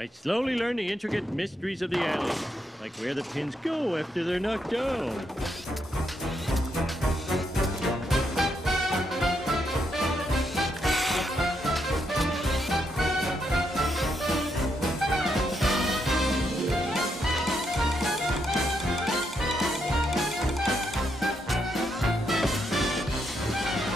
I slowly learn the intricate mysteries of the alley, like where the pins go after they're knocked down.